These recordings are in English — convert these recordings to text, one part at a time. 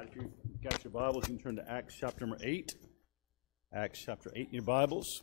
right, if you've got your Bibles, you can turn to Acts chapter number 8. Acts chapter 8 in your Bibles.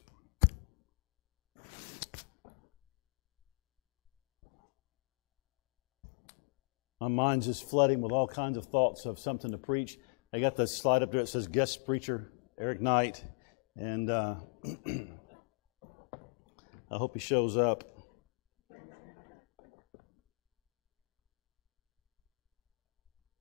My mind's just flooding with all kinds of thoughts of something to preach. I got the slide up there that says guest preacher Erick Knight, and uh, I hope he shows up.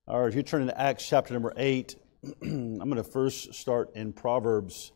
All right, if you turn into Acts chapter number 8, I'm going to first start in Proverbs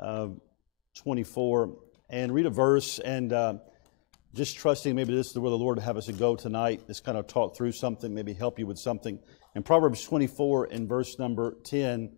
uh, 24 and read a verse and uh, just trusting maybe this is where the Lord would have us to go tonight. Just kind of talk through something, maybe help you with something. In Proverbs 24 in verse number 10,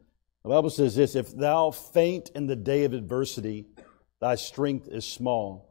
the Bible says this If thou faint in the day of adversity, thy strength is small.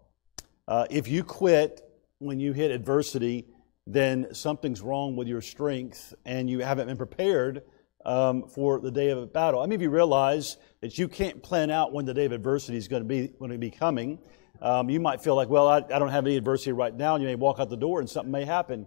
Uh, if you quit when you hit adversity, then something's wrong with your strength and you haven't been prepared um, for the day of battle. I mean, if you realize that you can't plan out when the day of adversity is going to be, going to be coming, um, you might feel like, well, I, I, don't have any adversity right now. You may walk out the door and something may happen.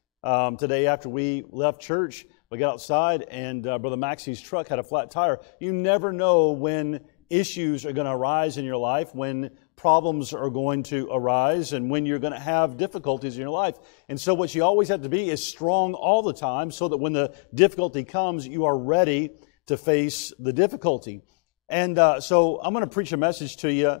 Um, today, after we left church, we got outside and uh, Brother Maxie's truck had a flat tire. You never know when issues are going to arise in your life, when problems are going to arise and when you're going to have difficulties in your life. And so, what you always have to be is strong all the time so that when the difficulty comes, you are ready to face the difficulty. And uh, so, I'm going to preach a message to you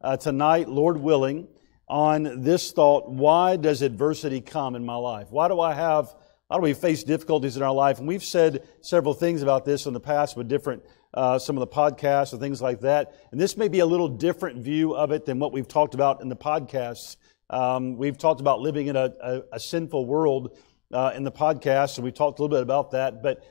uh, tonight, Lord willing, on this thought why does adversity come in my life? Why do I have, how do we face difficulties in our life? And we've said several things about this in the past with different uh, some of the podcasts and things like that. And this may be a little different view of it than what we've talked about in the podcasts. Um, we've talked about living in a, a, a sinful world uh, in the podcast, and we talked a little bit about that. But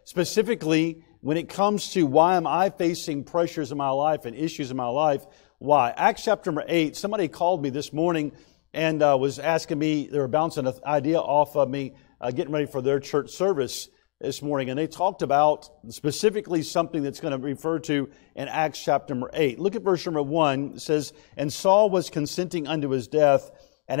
specifically, when it comes to why am I facing pressures in my life and issues in my life, why? Acts chapter number 8, somebody called me this morning and uh, was asking me, they were bouncing an idea off of me, uh, getting ready for their church service this morning, and they talked about specifically something that's going to refer to in Acts chapter number 8. Look at verse number 1. It says, And Saul was consenting unto his death, and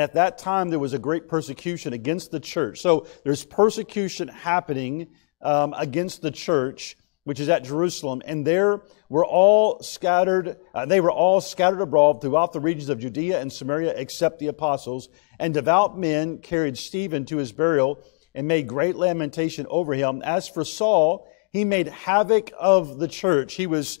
at that time there was a great persecution against the church. So there's persecution happening um, against the church, which is at Jerusalem, and there were all scattered, uh, they were all scattered abroad throughout the regions of Judea and Samaria except the apostles, and devout men carried Stephen to his burial and made great lamentation over him. As for Saul, he made havoc of the church. He was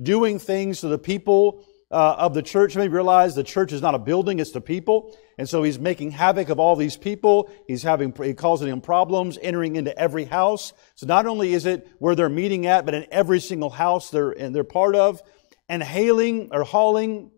doing things to the people uh, of the church. You may realize the church is not a building, it's the people. And so he's making havoc of all these people. He's having, he causing them problems, entering into every house. So not only is it where they're meeting at, but in every single house they're, and they're part of, and hailing or hauling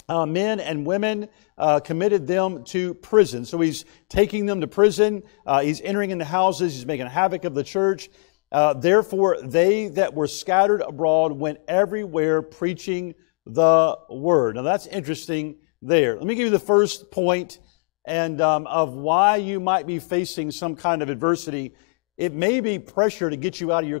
uh, men and women uh, committed them to prison. So he's taking them to prison. Uh, he's entering into houses. He's making havoc of the church. Uh, therefore, they that were scattered abroad went everywhere preaching the word. Now, that's interesting there. Let me give you the first point and um, of why you might be facing some kind of adversity. It may be pressure to get you out of your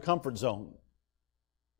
comfort zone.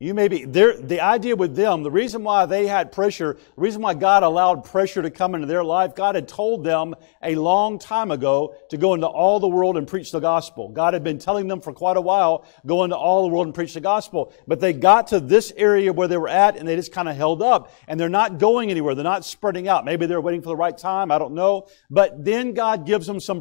You may be, there. the idea with them, the reason why they had pressure, the reason why God allowed pressure to come into their life, God had told them a long time ago to go into all the world and preach the gospel. God had been telling them for quite a while, go into all the world and preach the gospel. But they got to this area where they were at and they just kind of held up. And they're not going anywhere. They're not spreading out. Maybe they're waiting for the right time. I don't know. But then God gives them some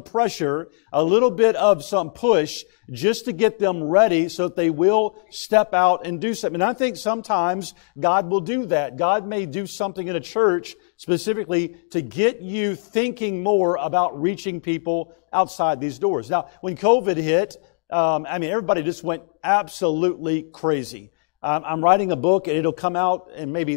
pressure, a little bit of some push just to get them ready so that they will step out and do something. And I think sometimes God will do that. God may do something in a church specifically to get you thinking more about reaching people outside these doors. Now, when COVID hit, um, I mean, everybody just went absolutely crazy. Um, I'm writing a book, and it'll come out, and maybe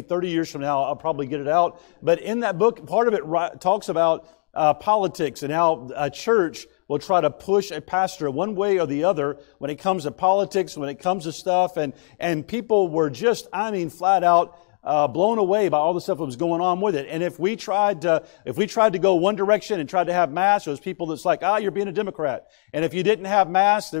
30 years from now, I'll probably get it out. But in that book, part of it talks about uh, politics and how a church will try to push a pastor one way or the other when it comes to politics, when it comes to stuff. And, and people were just, I mean, flat out uh, blown away by all the stuff that was going on with it. And if we tried to, if we tried to go one direction and tried to have mass, there was people that's like, ah, you're being a Democrat. And if you didn't have mass, there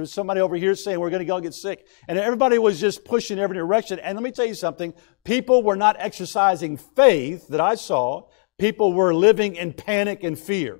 was somebody over here saying we're going to go get sick. And everybody was just pushing every direction. And let me tell you something: people were not exercising faith that I saw. People were living in panic and fear.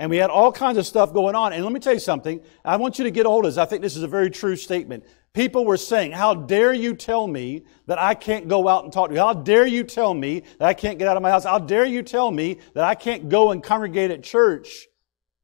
And we had all kinds of stuff going on. And let me tell you something. I want you to get a hold of this. I think this is a very true statement. People were saying, How dare you tell me that I can't go out and talk to you? How dare you tell me that I can't get out of my house? How dare you tell me that I can't go and congregate at church?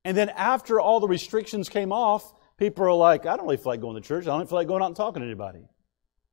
And then after all the restrictions came off, people are like, I don't really feel like going to church. I don't feel like going out and talking to anybody.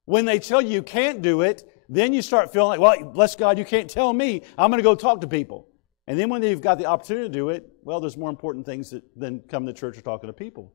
When they tell you you can't do it, then you start feeling like, well, bless God, you can't tell me. I'm going to go talk to people. And then when they've got the opportunity to do it, well, there's more important things that, than coming to church or talking to people.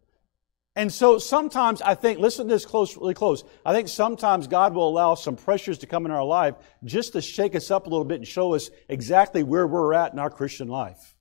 And so sometimes I think, listen to this close, really close. I think sometimes God will allow some pressures to come in our life just to shake us up a little bit and show us exactly where we're at in our Christian life.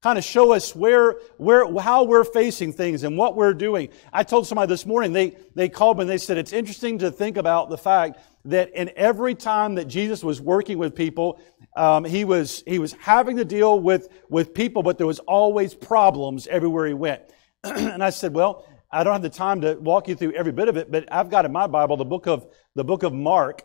Kind of show us where, where, how we're facing things and what we're doing. I told somebody this morning, they, they called me and they said, it's interesting to think about the fact that in every time that Jesus was working with people, um, he, was, he was having to deal with, with people, but there was always problems everywhere he went. and I said, Well, I don't have the time to walk you through every bit of it, but I've got in my Bible the book of the book of Mark.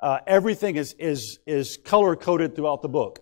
Uh, everything is is is color coded throughout the book.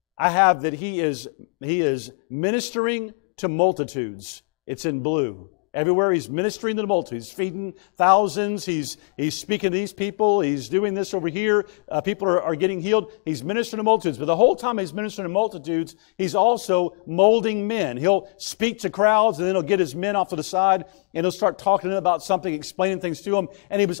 I have that he is he is ministering to multitudes. It's in blue. Everywhere he's ministering to the multitude. He's feeding thousands. He's, he's speaking to these people. He's doing this over here. Uh, people are, are getting healed. He's ministering to multitudes. But the whole time he's ministering to multitudes, he's also molding men. He'll speak to crowds and then he'll get his men off to the side and he'll start talking to them about something, explaining things to them. And he was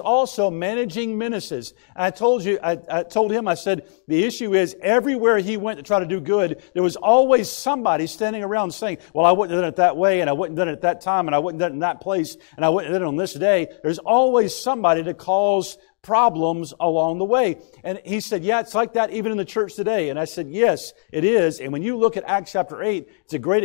also managing menaces. I told you, I, I, told him, I said, the issue is everywhere he went to try to do good, there was always somebody standing around saying, well, I wouldn't have done it that way, and I wouldn't have done it at that time, and I wouldn't have done it in that place, and I wouldn't have done it on this day. There's always somebody to cause problems along the way. And he said, Yeah, it's like that even in the church today. And I said, Yes, it is. And when you look at Acts chapter 8, it's a great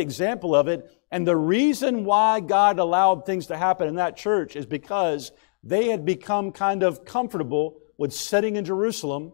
example of it. And the reason why God allowed things to happen in that church is because they had become kind of comfortable with sitting in Jerusalem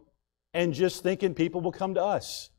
and just thinking people will come to us.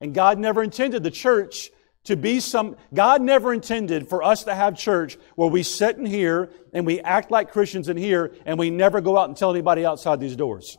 And God never intended the church to be some, God never intended for us to have church where we sit in here and we act like Christians in here and we never go out and tell anybody outside these doors.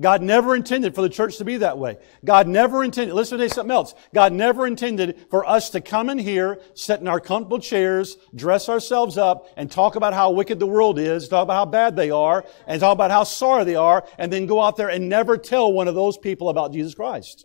God never intended for the church to be that way. God never intended, listen to something else. God never intended for us to come in here, sit in our comfortable chairs, dress ourselves up, and talk about how wicked the world is, talk about how bad they are, and talk about how sorry they are, and then go out there and never tell one of those people about Jesus Christ.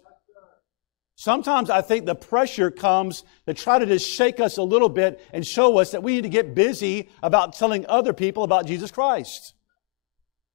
Sometimes I think the pressure comes to try to just shake us a little bit and show us that we need to get busy about telling other people about Jesus Christ.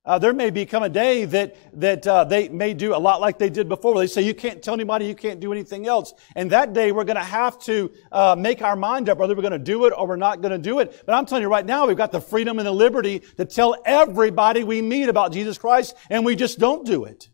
Uh, there may become a day that, that uh, they may do a lot like they did before. They say, You can't tell anybody, you can't do anything else. And that day, we're going to have to uh, make our mind up whether we're going to do it or we're not going to do it. But I'm telling you right now, we've got the freedom and the liberty to tell everybody we meet about Jesus Christ, and we just don't do it.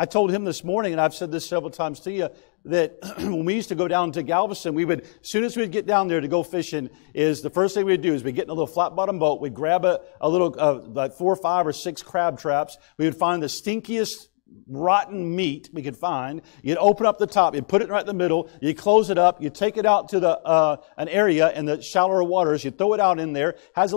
I told him this morning, and I've said this several times to you, that when we used to go down to Galveston, we would, as soon as we'd get down there to go fishing, is the first thing we'd do is we'd get in a little flat bottom boat, we'd grab a, a little, uh, like four or five or six crab traps, we would find the stinkiest rotten meat we could find. You'd open up the top, you'd put it right in the middle, you close it up, you take it out to the uh, an area in the shallower waters, you throw it out in there, has a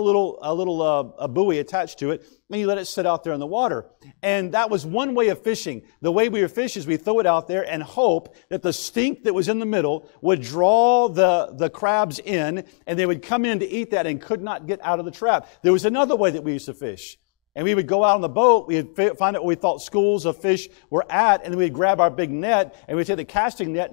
little a little uh, a buoy attached to it, and you let it sit out there in the water. And that was one way of fishing. The way we would fish is we throw it out there and hope that the stink that was in the middle would draw the, the crabs in, and they would come in to eat that and could not get out of the trap. There was another way that we used to fish. And we would go out on the boat, we'd find out where we thought schools of fish were at, and then we'd grab our big net, and we'd take the casting net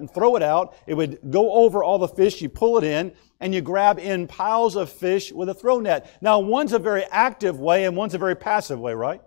and throw it out. It would go over all the fish, you pull it in, and you grab in piles of fish with a throw net. Now, one's a very active way, and one's a very passive way, right?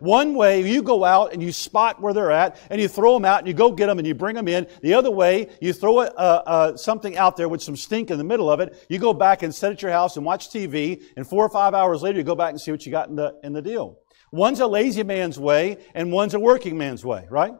One way, you go out and you spot where they're at, and you throw them out, and you go get them, and you bring them in. The other way, you throw a, a, a, something out there with some stink in the middle of it. You go back and sit at your house and watch TV, and four or five hours later, you go back and see what you got in the, in the deal. One's a lazy man's way, and one's a working man's way, right?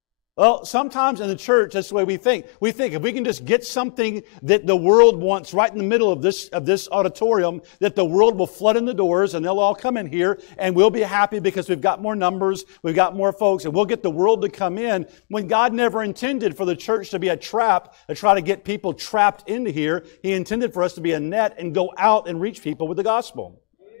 Well, sometimes in the church, that's the way we think. We think if we can just get something that the world wants right in the middle of this, of this auditorium, that the world will flood in the doors and they'll all come in here and we'll be happy because we've got more numbers, we've got more folks, and we'll get the world to come in when God never intended for the church to be a trap to try to get people trapped into here. He intended for us to be a net and go out and reach people with the gospel. Amen.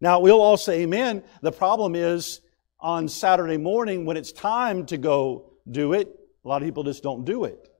Now, we'll all say amen. The problem is, on Saturday morning when it's time to go do it, a lot of people just don't do it.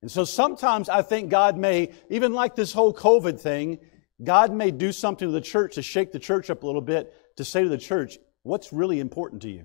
And so sometimes I think God may, even like this whole COVID thing, God may do something to the church to shake the church up a little bit to say to the church, what's really important to you?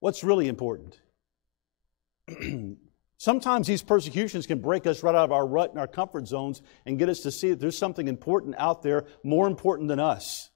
What's really important? Sometimes these persecutions can break us right out of our rut and our comfort zones and get us to see that there's something important out there, more important than us.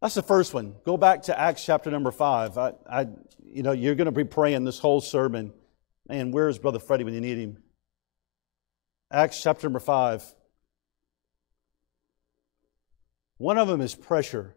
That's the first one. Go back to Acts chapter number five. I, I you know, you're going to be praying this whole sermon. Man, where's Brother Freddie when you need him? Acts chapter number five. One of them is pressure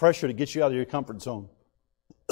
pressure to get you out of your comfort zone.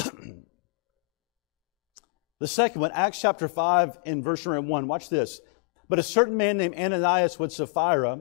the second one, Acts chapter 5 in verse number 1. Watch this. But a certain man named Ananias with Sapphira,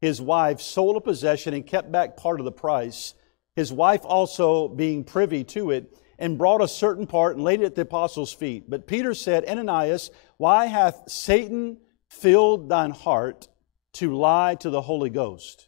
his wife, sold a possession and kept back part of the price. His wife also being privy to it, and brought a certain part and laid it at the apostles' feet. But Peter said, Ananias, why hath Satan filled thine heart to lie to the Holy Ghost?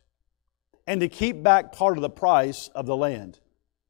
and to keep back part of the price of the land.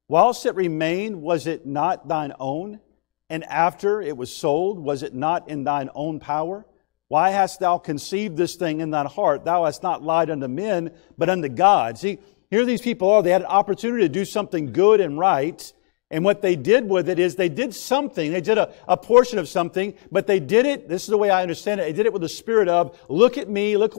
Whilst it remained, was it not thine own? And after it was sold, was it not in thine own power? Why hast thou conceived this thing in thine heart? Thou hast not lied unto men, but unto God. See, here these people are. They had an opportunity to do something good and right, and what they did with it is they did something. They did a, a portion of something, but they did it, this is the way I understand it, they did it with the spirit of, look at me, look at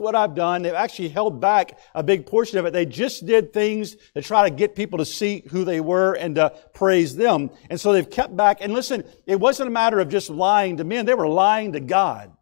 what I've done. They've actually held back a big portion of it. They just did things to try to get people to see who they were and to praise them. And so they've kept back. And listen, it wasn't a matter of just lying to men, they were lying to God.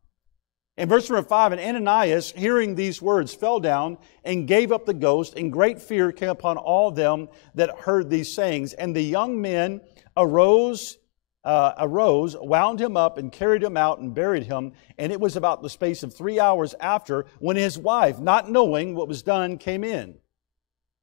In verse number 5, and Ananias, hearing these words, fell down and gave up the ghost, and great fear came upon all them that heard these sayings. And the young men arose, uh, arose, wound him up, and carried him out and buried him. And it was about the space of three hours after when his wife, not knowing what was done, came in.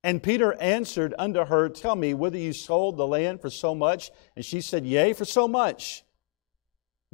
And Peter answered unto her, Tell me whether you sold the land for so much. And she said, Yea, for so much.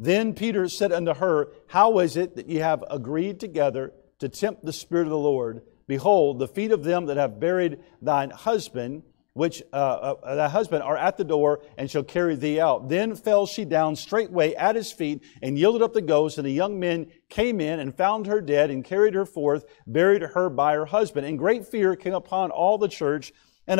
Then Peter said unto her, How is it that ye have agreed together to tempt the Spirit of the Lord? Behold, the feet of them that have buried thine husband, which uh, uh, thy husband are at the door, and shall carry thee out. Then fell she down straightway at his feet, and yielded up the ghost. And the young men came in and found her dead, and carried her forth, buried her by her husband. And great fear came upon all the church and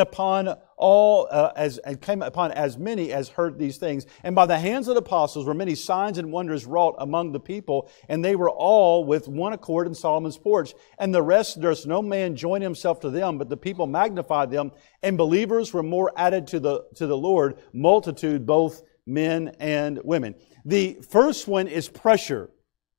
upon all uh, as and came upon as many as heard these things. And by the hands of the apostles were many signs and wonders wrought among the people and they were all with one accord in solomon's porch. And the rest durst no man join himself to them but the people magnified them and believers were more added to the to the lord multitude both men and women. The first one is pressure.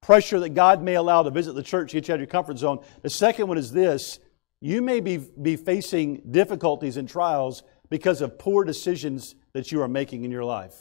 Pressure that god may allow to visit the church get you out of your comfort zone. The second one is this you may be, be facing difficulties and trials because of poor decisions that you are making in your life.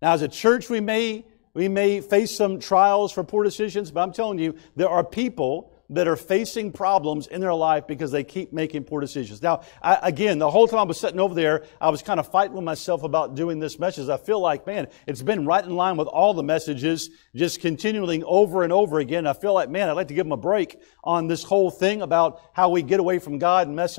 Now, as a church, we may, we may face some trials for poor decisions, but I'm telling you, there are people that are facing problems in their life because they keep making poor decisions. Now, I, again, the whole time I was sitting over there, I was kind of fighting with myself about doing this message. I feel like, man, it's been right in line with all the messages, just continuing over and over again. I feel like, man, I'd like to give them a break on this whole thing about how we get away from God and mess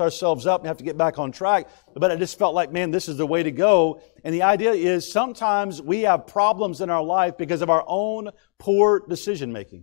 ourselves up and have to get back on track. But I just felt like, man, this is the way to go. And the idea is sometimes we have problems in our life because of our own poor decision making.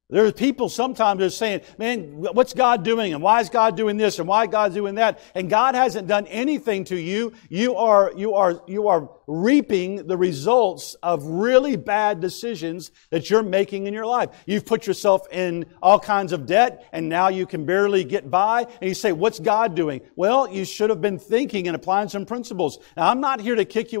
There are people sometimes that are saying, man, what's God doing? And why is God doing this? And why God's doing that? And God hasn't done anything to you. You are, you are, you are reaping the results of really bad decisions that you're making in your life. You've put yourself in all kinds of debt and now you can barely get by. And you say, what's God doing? Well, you should have been thinking and applying some principles. Now, I'm not here to kick you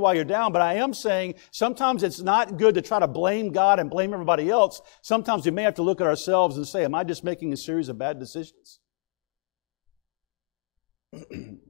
while you're down, but I am saying sometimes it's not good to try to blame God and blame everybody else. Sometimes we may have to look at ourselves and say, Am I just making a series of bad decisions?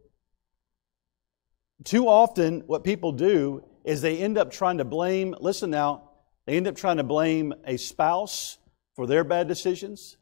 Too often, what people do is they end up trying to blame, listen now, they end up trying to blame a spouse for their bad decisions.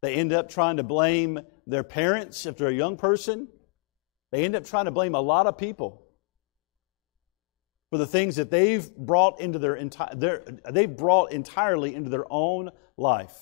They end up trying to blame their parents if they're a young person. They end up trying to blame a lot of people for the things that they've brought into their entire their, they've brought entirely into their own life.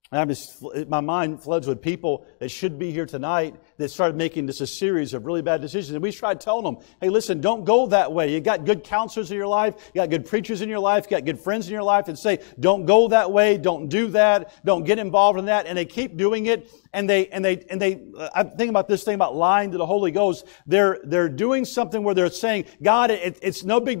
And I'm just, my mind floods with people that should be here tonight that started making just a series of really bad decisions. And we tried telling them, hey, listen, don't go that way. You got good counselors in your life, you got good preachers in your life, you got good friends in your life and say, don't go that way, don't do that, don't get involved in that. And they keep doing it. And they, and they, and they, uh, I'm thinking about this thing about lying to the Holy Ghost. They're, they're doing something where they're saying, God, it, it's no big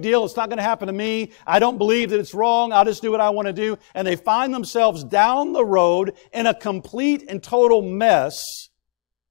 deal. It's not going to happen to me. I don't believe that it's wrong. I'll just do what I want to do. And they find themselves down the road in a complete and total mess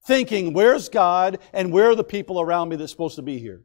thinking, where's God and where are the people around me that's supposed to be here?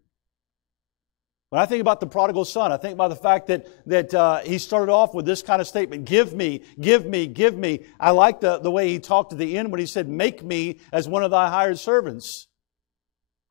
When I think about the prodigal son, I think about the fact that, that uh, he started off with this kind of statement Give me, give me, give me. I like the, the way he talked at the end when he said, Make me as one of thy hired servants.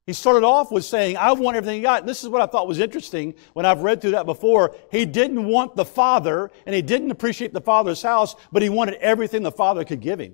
He started off with saying, I want everything he got. And this is what I thought was interesting when I've read through that before. He didn't want the Father, and he didn't appreciate the Father's house, but he wanted everything the Father could give him.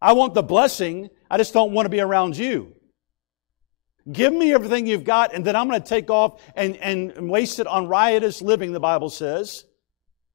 I want the blessing, I just don't want to be around you. Give me everything you've got, and then I'm going to take off and, and waste it on riotous living, the Bible says.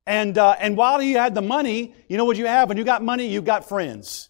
And, uh, and while you had the money, you know what you have? When you got money, you've got friends.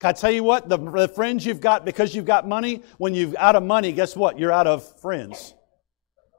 Can I tell you what? The, the friends you've got because you've got money, when you're out of money, guess what? You're out of friends.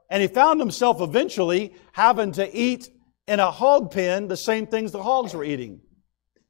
And he found himself eventually having to eat in a hog pen the same things the hogs were eating.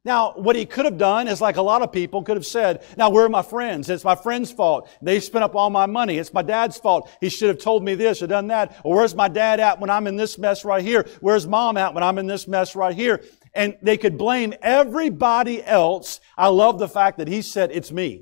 Now, what he could have done is like a lot of people could have said, Now, where are my friends? It's my friend's fault. They spent up all my money. It's my dad's fault. He should have told me this or done that. Or where's my dad at when I'm in this mess right here? Where's mom at when I'm in this mess right here? And they could blame everybody else. I love the fact that he said, It's me.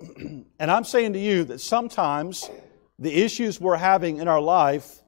and I'm saying to you that sometimes the issues we're having in our life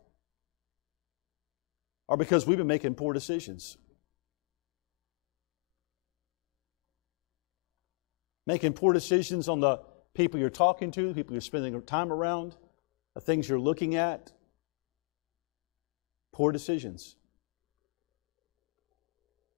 are because we've been making poor decisions. Making poor decisions on the people you're talking to, the people you're spending time around, the things you're looking at. Poor decisions.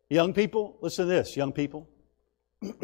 Young people, listen to this, young people.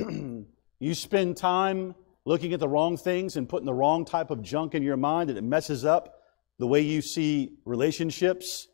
you spend time looking at the wrong things and putting the wrong type of junk in your mind, and it messes up the way you see relationships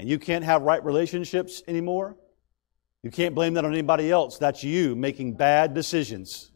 and you can't have right relationships anymore, you can't blame that on anybody else. That's you making bad decisions.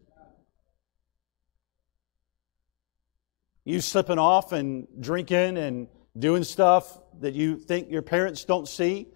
You slipping off and drinking and doing stuff that you think your parents don't see.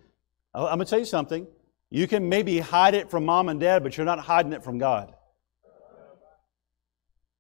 I'm going to tell you something. You can maybe hide it from mom and dad, but you're not hiding it from God.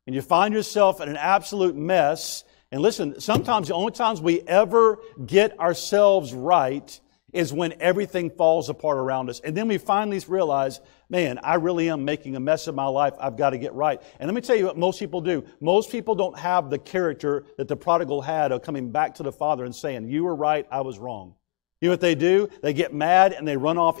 And you find yourself in an absolute mess and listen, sometimes the only times we ever get ourselves right is when everything falls apart around us. And then we finally realize, man, I really am making a mess of my life. I've got to get right. And let me tell you what most people do. Most people don't have the character that the prodigal had of coming back to the Father and saying, You were right, I was wrong. You know what they do? They get mad and they run off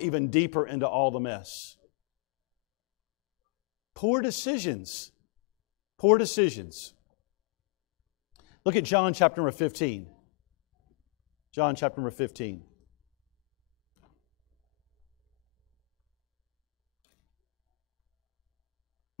even deeper into all the mess. Poor decisions. Poor decisions. Look at John chapter number 15. John chapter number 15.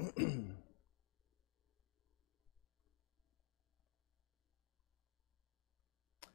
I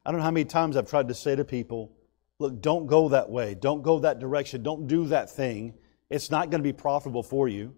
don't know how many times I've tried to say to people, look, don't go that way. Don't go that direction. Don't do that thing. It's not going to be profitable for you.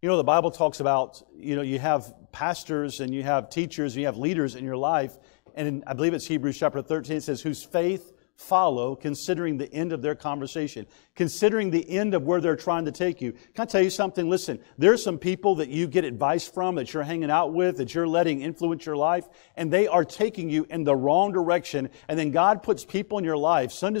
You know, the Bible talks about, you know, you have pastors and you have teachers and you have leaders in your life. And in, I believe it's Hebrews chapter 13, it says, whose faith follow considering the end of their conversation, considering the end of where they're trying to take you. Can I tell you something? Listen, there's some people that you get advice from, that you're hanging out with, that you're letting influence your life, and they are taking you in the wrong direction. And then God puts people in your life, Sunday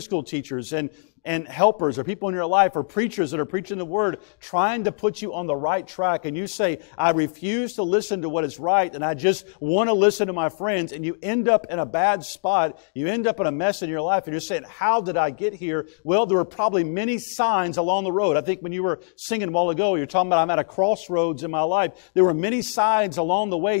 school teachers and and helpers or people in your life or preachers that are preaching the word trying to put you on the right track. And you say i refuse to listen to what is right and i just want to listen to my friends. And you end up in a bad spot. You end up in a mess in your life and you're saying how did i get here? Well there were probably many signs along the road. I think when you were singing a while ago you're talking about i'm at a crossroads in my life. There were many signs along the way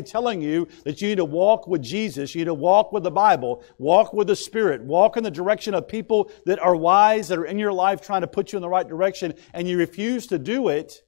telling you that you need to walk with jesus. You need to walk with the bible walk with the spirit walk in the direction of people that are wise that are in your life trying to put you in the right direction and you refuse to do it,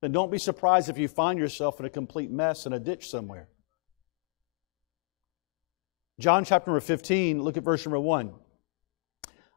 then don't be surprised if you find yourself in a complete mess in a ditch somewhere. John chapter number 15, look at verse number 1.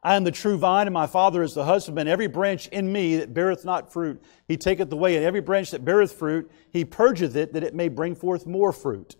I am the true vine, and my Father is the husbandman. Every branch in me that beareth not fruit, he taketh away. And every branch that beareth fruit, he purgeth it, that it may bring forth more fruit.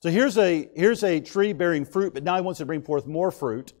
So here's a, here's a tree bearing fruit, but now he wants to bring forth more fruit.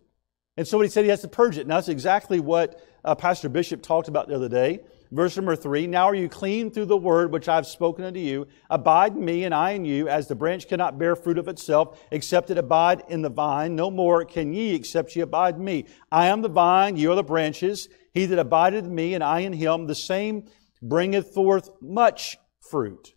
And so he said, he has to purge it. Now, that's exactly what uh, Pastor Bishop talked about the other day. Verse number three Now are you clean through the word which I have spoken unto you? Abide in me, and I in you, as the branch cannot bear fruit of itself, except it abide in the vine. No more can ye, except ye abide in me. I am the vine, ye are the branches. He that abideth in me, and I in him, the same bringeth forth much fruit.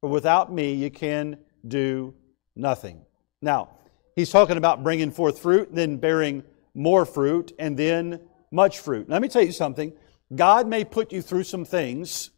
For without me you can do nothing. Now, he's talking about bringing forth fruit, then bearing more fruit, and then much fruit. Let me tell you something. God may put you through some things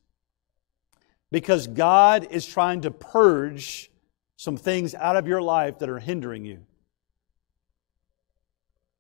because God is trying to purge some things out of your life that are hindering you.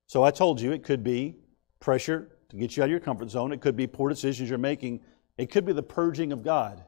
So I told you it could be pressure to get you out of your comfort zone, it could be poor decisions you're making, it could be the purging of God.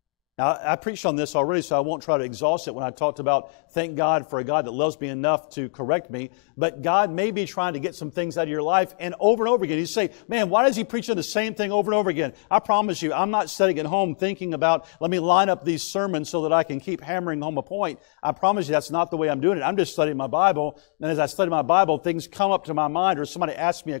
Now, I preached on this already, so I won't try to exhaust it when I talked about thank God for a God that loves me enough to correct me. But God may be trying to get some things out of your life, and over and over again, you say, Man, why does He preach on the same thing over and over again? I promise you, I'm not sitting at home thinking about, let me line up these sermons so that I can keep hammering home a point. I promise you that's not the way I'm doing it. I'm just studying my Bible, and as I study my Bible, things come up to my mind, or somebody asks me a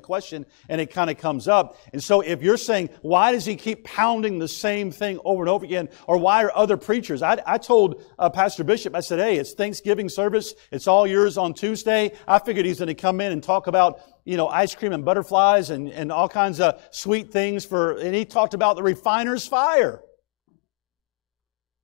question, and it kind of comes up. And so if you're saying, why does he keep pounding the same thing over and over again, or why are other preachers? I, I told uh, Pastor Bishop, I said, hey, it's Thanksgiving service. It's all yours on Tuesday. I figured he's going to come in and talk about you know, ice cream and butterflies and, and all kinds of sweet things for, and he talked about the refiner's fire.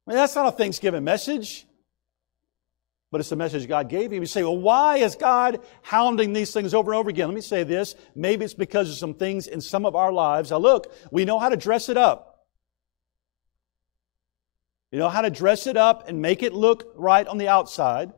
I mean, that's not a Thanksgiving message but it's the message God gave him. You say, well, why is God hounding these things over and over again? Let me say this. Maybe it's because of some things in some of our lives. Now, look, we know how to dress it up. You know how to dress it up and make it look right on the outside.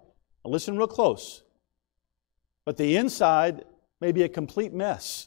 Now, listen real close. But the inside may be a complete mess.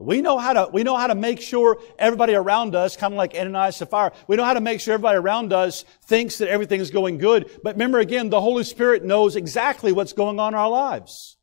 We know how to, we know how to make sure everybody around us, kind of like Ananias Sapphira, we know how to make sure everybody around us thinks that everything is going good. But remember again, the Holy Spirit knows exactly what's going on in our lives.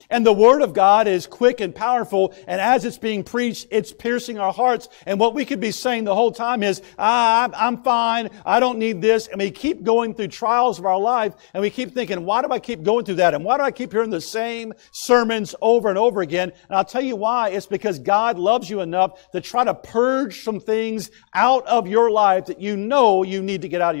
And the Word of God is quick and powerful, and as it's being preached, it's piercing our hearts. And what we could be saying the whole time is, ah, I'm fine, I don't need this. And we keep going through trials of our life, and we keep thinking, why do I keep going through that? And why do I keep hearing the same sermons over and over again? And I'll tell you why. It's because God loves you enough to try to purge some things out of your life that you know you need to get out of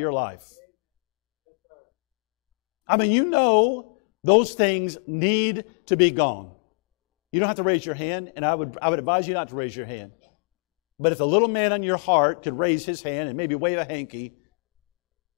your life. I mean, you know those things need to be gone. You don't have to raise your hand, and I would, I would advise you not to raise your hand. But if the little man on your heart could raise his hand and maybe wave a hanky,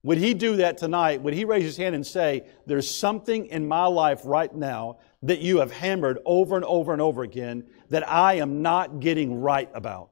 would he do that tonight? Would he raise his hand and say, There's something in my life right now that you have hammered over and over and over again that I am not getting right about?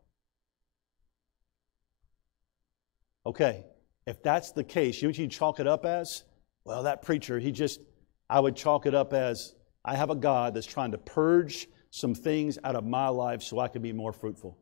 Okay, if that's the case, you know what you chalk it up as? Well, that preacher, he just I would chalk it up as I have a God that's trying to purge some things out of my life so I can be more fruitful.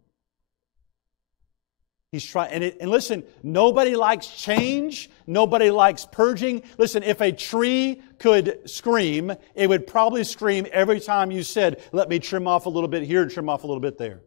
He's trying, and, and listen, nobody likes change. Nobody likes purging. Listen, if a tree could scream, it would probably scream every time you said, Let me trim off a little bit here, and trim off a little bit there.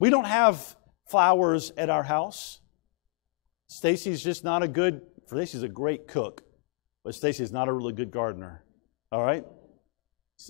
We don't have flowers at our house. Stacy's just not a good, Stacy's a great cook, but Stacy's not a really good gardener. All right?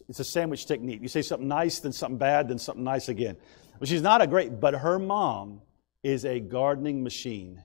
It's a sandwich technique. You say something nice, then something bad, then something nice again. Well, she's not a great, but her mom is a gardening machine.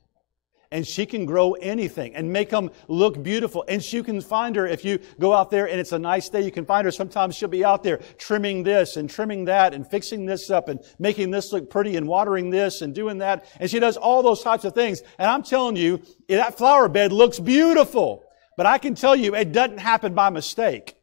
And she can grow anything and make them look beautiful. And you can find her if you go out there and it's a nice day, you can find her. Sometimes she'll be out there trimming this and trimming that and fixing this up and making this look pretty and watering this and doing that. And she does all those types of things. And I'm telling you, that flower bed looks beautiful. But I can tell you, it doesn't happen by mistake.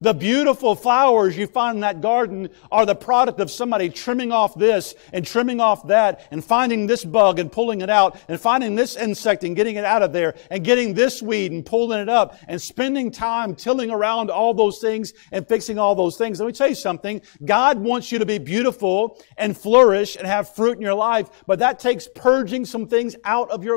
The beautiful flowers you find in that garden are the product of somebody trimming off this and trimming off that and finding this bug and pulling it out and finding this insect and getting it out of there and getting this weed and pulling it up and spending time tilling around all those things and fixing all those things. Let me tell you something. God wants you to be beautiful and flourish and have fruit in your life, but that takes purging some things out of your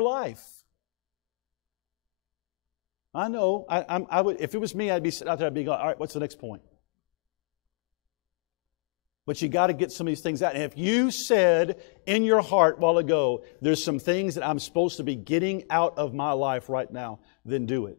life. I know. I, I, would, if it was me, I'd be sitting out there, I'd be going, all right, what's the next point? But you got to get some of these things out. And if you said in your heart while ago, there's some things that I'm supposed to be getting out of my life right now, then do it.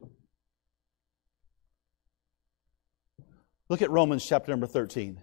Look at Romans chapter number 13.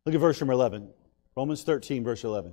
Look at verse number 11. Romans 13, verse 11.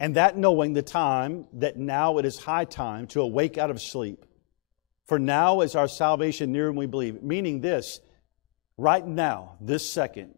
And that knowing the time, that now it is high time to awake out of sleep. For now is our salvation nearer than we believe. Meaning this, right now, this second,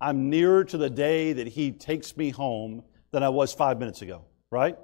I'm nearer to the day that He takes me home than I was five minutes ago, right?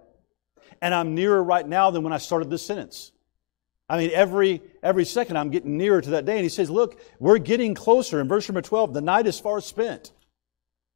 And I'm nearer right now than when I started this sentence. I mean, every, every second I'm getting nearer to that day. And he says, Look, we're getting closer. In verse number 12, the night is far spent.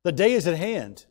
The day is at hand.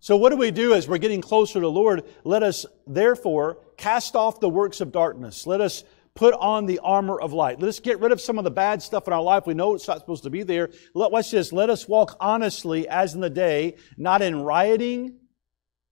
So, what do we do as we're getting closer to the Lord? Let us therefore cast off the works of darkness. Let us put on the armor of light. Let us get rid of some of the bad stuff in our life. We know it's not supposed to be there. Let, watch this. Let us walk honestly as in the day, not in rioting,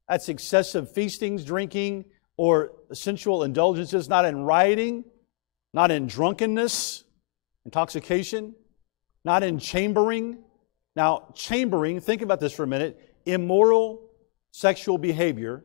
that's excessive feastings, drinking, or sensual indulgences, not in rioting, not in drunkenness, intoxication, not in chambering now, chambering, think about this for a minute immoral sexual behavior,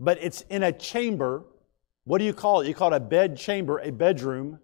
but it's in a chamber. What do you call it? You call it a bed chamber, a bedroom.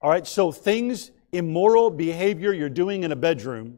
All right, so things, immoral behavior you're doing in a bedroom.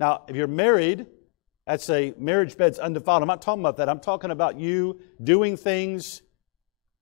Now, if you're married, that's a marriage bed's undefiled. I'm not talking about that. I'm talking about you doing things,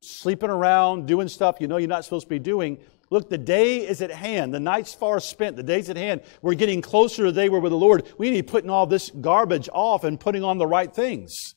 sleeping around, doing stuff you know you're not supposed to be doing. Look, the day is at hand. The night's far spent. The day's at hand. We're getting closer to the day we're with the Lord. We need to be putting all this garbage off and putting on the right things.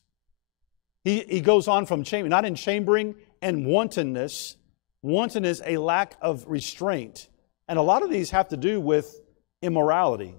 He, he goes on from chamber, not in chambering and wantonness. Wanton is a lack of restraint. And a lot of these have to do with immorality.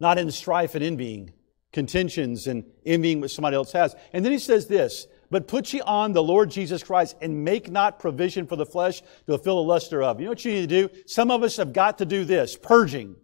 Not in strife and envying, contentions and envying what somebody else has. And then he says this but put ye on the Lord Jesus Christ and make not provision for the flesh to fulfill the lust thereof. You know what you need to do? Some of us have got to do this purging.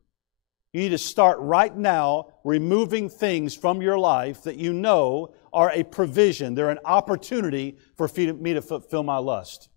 You need to start right now removing things from your life that you know are a provision. They're an opportunity for me to fulfill my lust.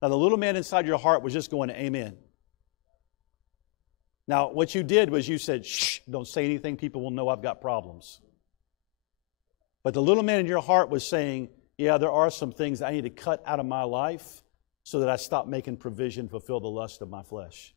Now, the little man inside your heart was just going, to Amen. Now, what you did was you said, Shh, don't say anything. People will know I've got problems. But the little man in your heart was saying, Yeah, there are some things I need to cut out of my life so that I stop making provision to fulfill the lust of my flesh.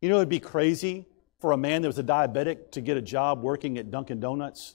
You know, it'd be crazy for a man that was a diabetic to get a job working at Dunkin' Donuts.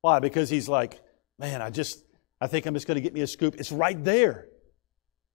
Why? Because he's like, man, I just, I think I'm just going to get me a scoop. It's right there.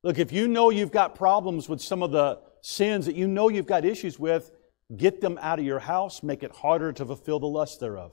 Look, if you know you've got problems with some of the sins that you know you've got issues with, Get them out of your house, make it harder to fulfill the lust thereof.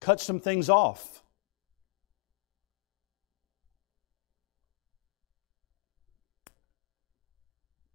Cut some things off.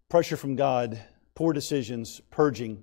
Pressure from God, poor decisions, purging.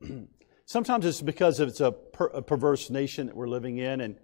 Sometimes it's because it's a, per, a, perverse nation that we're living in, and,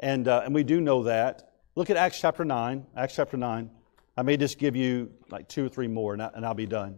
and, uh, and we do know that. Look at Acts chapter 9. Acts chapter 9. I may just give you like two or three more, and, I, and I'll be done.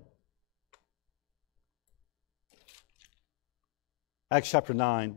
Acts chapter 9.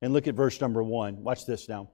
And look at verse number 1. Watch this now.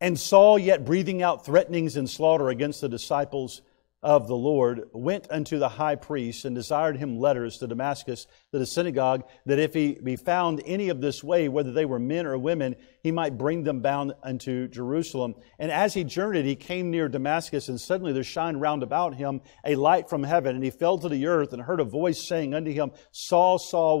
And Saul, yet breathing out threatenings and slaughter against the disciples of the Lord, went unto the high priest and desired him letters to Damascus, to the synagogue, that if he be found any of this way, whether they were men or women, he might bring them bound unto Jerusalem. And as he journeyed, he came near Damascus, and suddenly there shined round about him a light from heaven. And he fell to the earth and heard a voice saying unto him, Saul, Saul,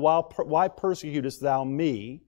why persecutest thou me?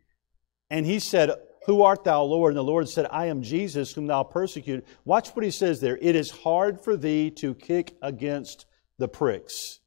And he said, who art thou, Lord? And the Lord said, I am Jesus, whom thou persecute. Watch what he says there. It is hard for thee to kick against the pricks.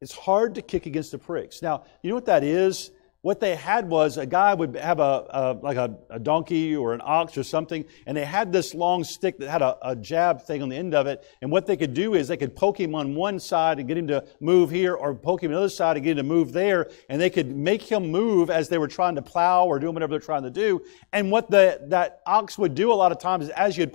It's hard to kick against the pricks. Now, you know what that is? What they had was a guy would have a, a like a, a, donkey or an ox or something, and they had this long stick that had a, a, jab thing on the end of it. And what they could do is they could poke him on one side and get him to move here, or poke him on the other side and get him to move there. And they could make him move as they were trying to plow or doing whatever they're trying to do. And what the, that ox would do a lot of times is as you'd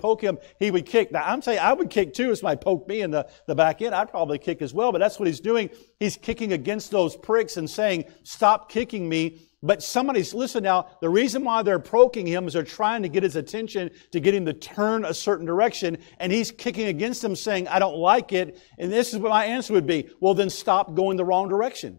poke him, he would kick. Now, I'm saying I would kick too if somebody poked me in the, the back end. I'd probably kick as well, but that's what he's doing. He's kicking against those pricks and saying, Stop kicking me but somebody's, listen now, the reason why they're poking him is they're trying to get his attention to get him to turn a certain direction, and he's kicking against them saying, I don't like it. And this is what my answer would be well, then stop going the wrong direction.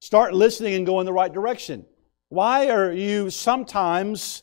Start listening and go in the right direction. Why are you sometimes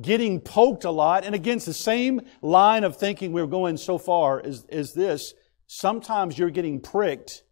getting poked a lot? And again, it's the same line of thinking we're going so far is, is this. Sometimes you're getting pricked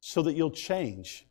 so that you'll change.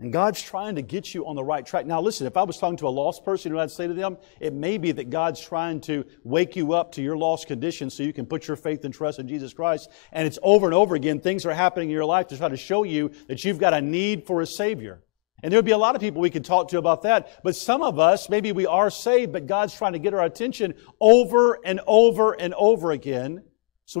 And God's trying to get you on the right track. Now, listen, if I was talking to a lost person, you know I'd say to them? It may be that God's trying to wake you up to your lost condition so you can put your faith and trust in Jesus Christ. And it's over and over again, things are happening in your life to try to show you that you've got a need for a Savior. And there would be a lot of people we could talk to about that. But some of us, maybe we are saved, but God's trying to get our attention over and over and over again so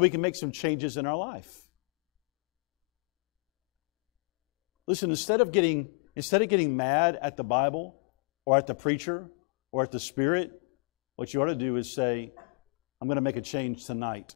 we can make some changes in our life. Listen, instead of getting instead of getting mad at the Bible or at the preacher or at the Spirit, what you ought to do is say, I'm going to make a change tonight.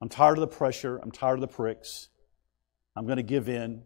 I'm tired of the pressure. I'm tired of the pricks. I'm going to give in.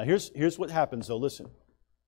Now, here's, here's what happens, though. Listen,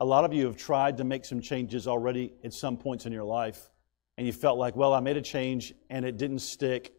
a lot of you have tried to make some changes already at some points in your life, and you felt like, well, I made a change and it didn't stick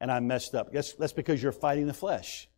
and I messed up. Guess that's because you're fighting the flesh.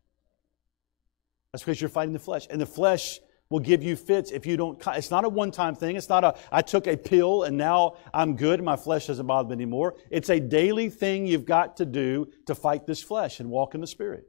That's because you're fighting the flesh. And the flesh will give you fits if you don't. It's not a one time thing. It's not a, I took a pill and now I'm good and my flesh doesn't bother me anymore. It's a daily thing you've got to do to fight this flesh and walk in the Spirit.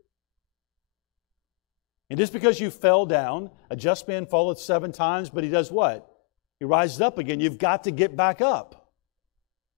And just because you fell down, a just man falleth seven times, but he does what? He rises up again. You've got to get back up.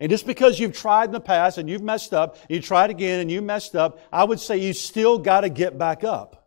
And just because you've tried in the past and you've messed up, you tried again and you messed up, I would say you still got to get back up.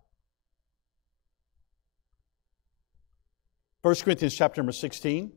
1 Corinthians chapter number 16.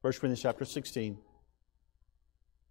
1 Corinthians chapter 16.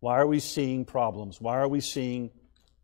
Why are we seeing problems? Why are we seeing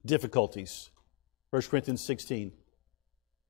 difficulties? 1 Corinthians 16.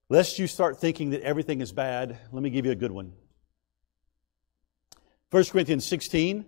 Lest you start thinking that everything is bad, let me give you a good one. 1 Corinthians 16.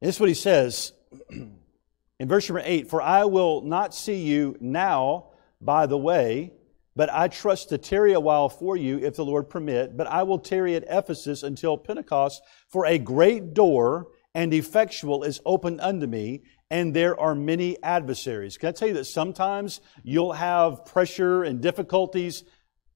This is what he says. In verse number 8, for I will not see you now by the way, but I trust to tarry a while for you if the Lord permit. But I will tarry at Ephesus until Pentecost, for a great door and effectual is open unto me, and there are many adversaries. Can I tell you that sometimes you'll have pressure and difficulties,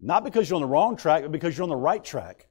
not because you're on the wrong track, but because you're on the right track.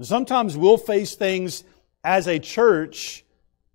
sometimes we'll face things as a church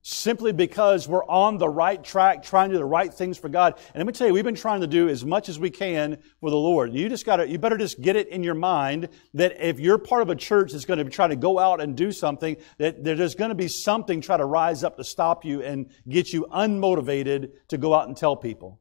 simply because we're on the right track, trying to do the right things for God. And let me tell you, we've been trying to do as much as we can for the Lord. You just got to, you better just get it in your mind that if you're part of a church that's going to try to go out and do something, that there's going to be something try to rise up to stop you and get you unmotivated to go out and tell people.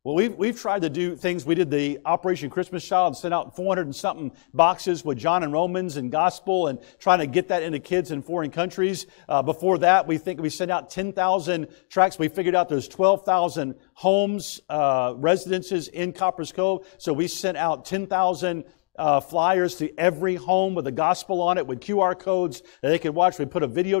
Well, we've, we've tried to do things. We did the Operation Christmas Child and sent out 400 and something boxes with John and Romans and gospel and trying to get that into kids in foreign countries. Uh, before that, we think we sent out 10,000 tracts. We figured out there's 12,000 homes, uh, residences in Copperas Cove. So we sent out 10,000 uh, flyers to every home with the gospel on it with QR codes that they could watch. We put a video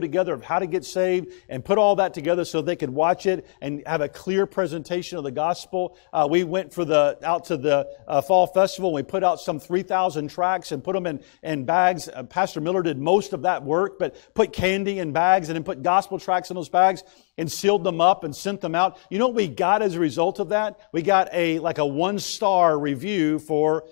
together of how to get saved and put all that together so they could watch it and have a clear presentation of the gospel. Uh, we went for the out to the uh, fall festival. We put out some 3,000 tracts and put them in, in bags. Uh, Pastor Miller did most of that work, but put candy in bags and then put gospel tracts in those bags and sealed them up and sent them out. You know what we got as a result of that? We got a like a one star review for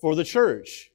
for the church.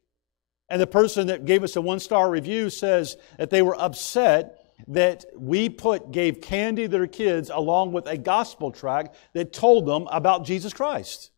And the person that gave us a one star review says that they were upset that we put gave candy to their kids along with a gospel tract that told them about Jesus Christ.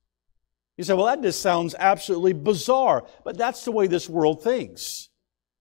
You say, well, that just sounds absolutely bizarre, but that's the way this world thinks.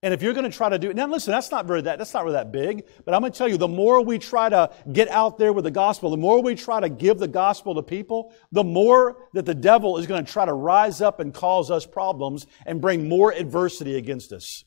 And if you're going to try to do it, now listen, that's not very that that's not really that big. But I'm going to tell you, the more we try to get out there with the gospel, the more we try to give the gospel to people, the more that the devil is going to try to rise up and cause us problems and bring more adversity against us.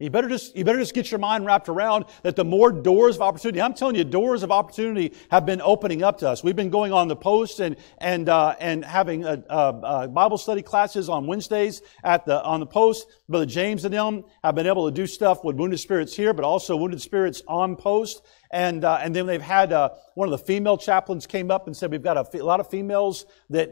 You better just you better just get your mind wrapped around that the more doors of opportunity. I'm telling you, doors of opportunity have been opening up to us. We've been going on the post and and uh, and having a, a, a Bible study classes on Wednesdays at the on the post. Brother James and them have been able to do stuff with wounded spirits here, but also wounded spirits on post. And, uh, and then they've had uh, one of the female chaplains came up and said, We've got a, lot of females that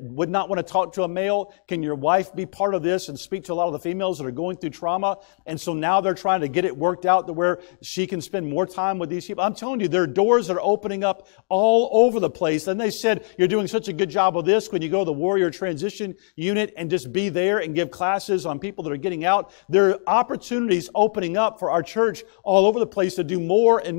would not want to talk to a male. Can your wife be part of this and speak to a lot of the females that are going through trauma? And so now they're trying to get it worked out to where she can spend more time with these people. I'm telling you, there are doors that are opening up all over the place. And they said, You're doing such a good job of this when you go to the Warrior Transition Unit and just be there and give classes on people that are getting out. There are opportunities opening up for our church all over the place to do more and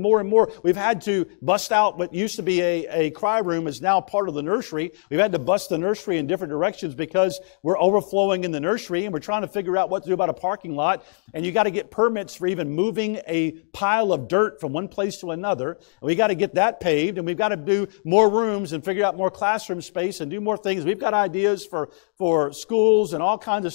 more and more. We We've had to bust out what used to be a, a cry room is now part of the nursery. We've had to bust the nursery in different directions because we're overflowing in the nursery and we're trying to figure out what to do about a parking lot. And you got to get permits for even moving a pile of dirt from one place to another. And we got to get that paved and we've got to do more rooms and figure out more classroom space and do more things. We've got ideas for for schools and all kinds of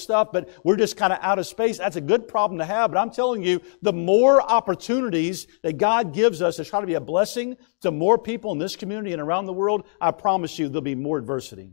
stuff, but we're just kind of out of space. That's a good problem to have. But I'm telling you, the more opportunities that God gives us to try to be a blessing to more people in this community and around the world, I promise you there'll be more adversity.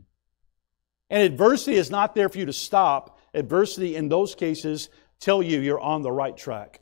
And adversity is not there for you to stop. Adversity in those cases tell you you're on the right track.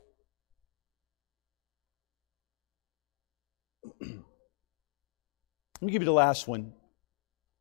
Let me give you the last one.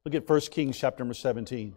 Look at 1 Kings chapter number 17.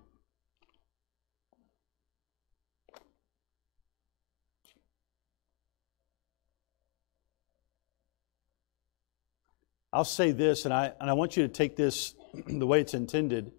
I'll say this, and I, and I want you to take this the way it's intended.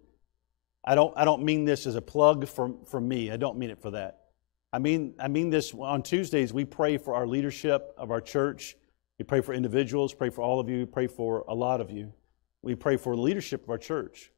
I don't, I don't mean this as a plug for, for me. I don't mean it for that. I mean, I mean this on Tuesdays, we pray for our leadership of our church. We pray for individuals, pray for all of you, pray for a lot of you. We pray for the leadership of our church.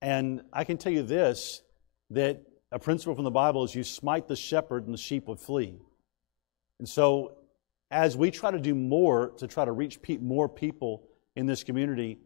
And I can tell you this that a principle from the Bible is you smite the shepherd and the sheep would flee. And so, as we try to do more to try to reach more people in this community,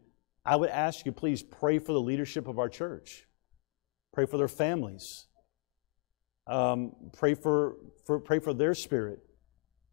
I would ask you please pray for the leadership of our church. Pray for their families. Um, pray, for, for, pray for their spirit.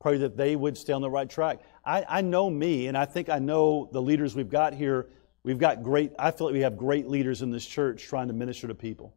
Pray that they would stay on the right track. I, I know me, and I think I know the leaders we've got here. We've got great, I feel like we have great leaders in this church trying to minister to people.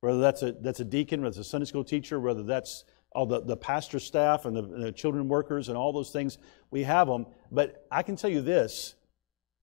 Whether that's a, that's a deacon, whether it's a Sunday school teacher, whether that's all the, the pastor staff and the, the children workers and all those things, we have them. But I can tell you this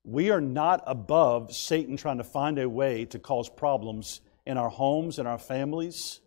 we are not above Satan trying to find a way to cause problems in our homes, in our families,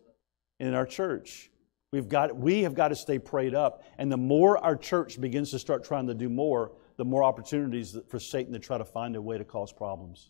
in our church. We've got, we have got to stay prayed up. And the more our church begins to start trying to do more, the more opportunities for Satan to try to find a way to cause problems.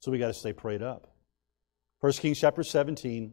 So we got to stay prayed up. 1 Kings chapter 17.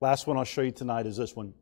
Last one I'll show you tonight is this one.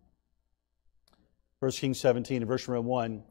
1 Kings 17 verse number 1.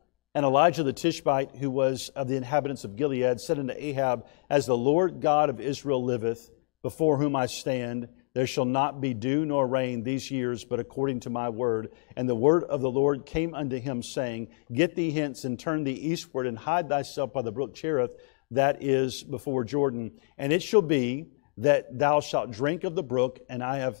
And Elijah the Tishbite, who was of the inhabitants of Gilead, said unto Ahab, As the Lord God of Israel liveth, before whom I stand, there shall not be dew nor rain these years, but according to my word. And the word of the Lord came unto him, saying, Get thee hence and turn thee eastward, and hide thyself by the brook Cherith, that is before Jordan. And it shall be that thou shalt drink of the brook, and I have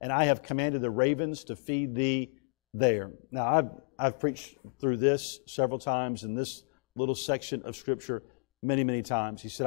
and I have commanded the ravens to feed thee there. Now I've I've preached through this several times in this little section of Scripture many, many times. He said,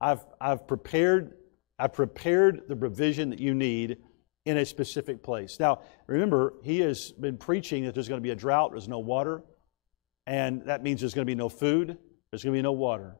I've, I've, prepared, I've prepared the provision that you need in a specific place. Now, remember, he has been preaching that there's going to be a drought, there's no water, and that means there's going to be no food, there's going to be no water.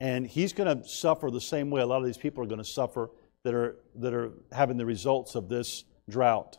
And he's going to suffer the same way a lot of these people are going to suffer that are, that are having the results of this drought.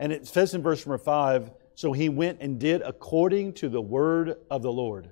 And it says in verse number 5 so he went and did according to the word of the Lord.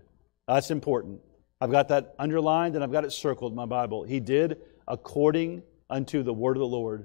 That's important. I've got that underlined and I've got it circled in my Bible. He did according unto the word of the Lord.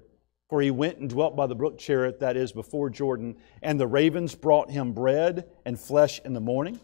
For he went and dwelt by the brook Cherith, that is before Jordan, and the ravens brought him bread and flesh in the morning,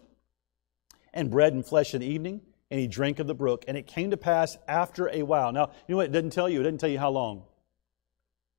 and bread and flesh in the evening, and he drank of the brook. And it came to pass after a while. Now, you know what it didn't tell you? It didn't tell you how long.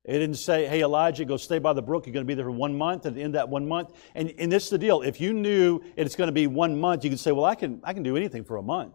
It didn't say, hey, Elijah, go stay by the brook. You're going to be there for one month. And in that one month, and, and this is the deal. If you knew it's going to be one month, you could say, well, I can, I can do anything for a month.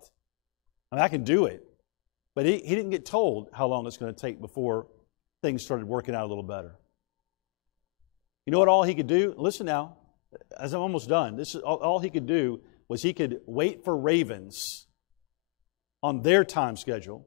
I mean, I can do it. But he, he didn't get told how long it's going to take before things started working out a little better. You know what all he could do? Listen now, as I'm almost done. This is all, all he could do was he could wait for ravens on their time schedule.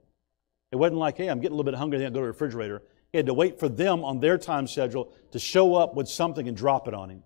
It wasn't like, hey, I'm getting a little bit hungry, then I go to the refrigerator. He had to wait for them on their time schedule to show up with something and drop it on him.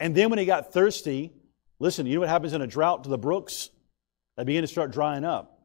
And then when he got thirsty, listen, you know what happens in a drought to the brooks? They begin to start drying up.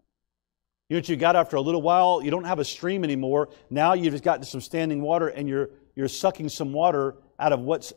You know what you got after a little while? You don't have a stream anymore. Now you've just got some standing water and you're, you're sucking some water out of what's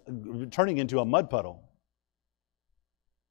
turning into a mud puddle.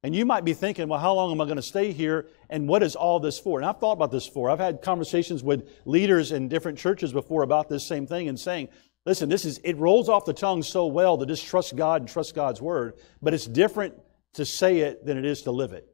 And you might be thinking, well, how long am I going to stay here? And what is all this for? And I've thought about this before. I've had conversations with leaders in different churches before about this same thing and saying, listen, this is it rolls off the tongue so well to just trust God and trust God's word, but it's different to say it than it is to live it.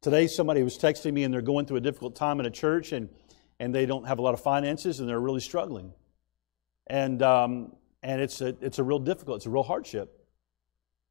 Today, somebody was texting me and they're going through a difficult time in a church and, and they don't have a lot of finances and they're really struggling. And, um, and it's, a, it's a real difficult, it's a real hardship.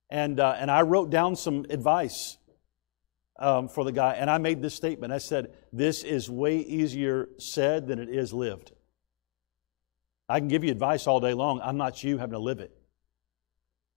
And, uh, and I wrote down some advice um, for the guy and I made this statement. I said, This is way easier said than it is lived. I can give you advice all day long. I'm not you having to live it.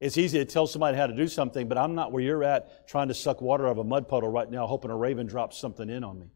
It's easy to tell somebody how to do something, but I'm not where you're at trying to suck water out of a mud puddle right now, hoping a raven drops something in on me.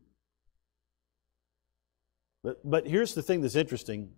But, but here's the thing that's interesting.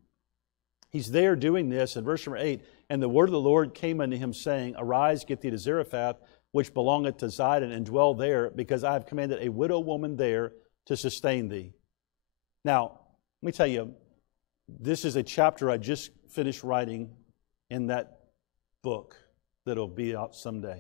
He's there doing this in verse number 8. And the word of the Lord came unto him, saying, Arise, get thee to Zarephath, which belongeth to Zidon, and dwell there, because I have commanded a widow woman there to sustain thee. Now, let me tell you, this is a chapter I just finished writing in that book that'll be out someday.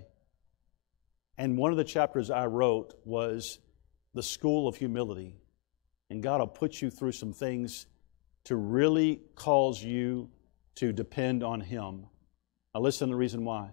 And one of the chapters I wrote was the school of humility. And God will put you through some things to really cause you to depend on Him. Now, listen to the reason why.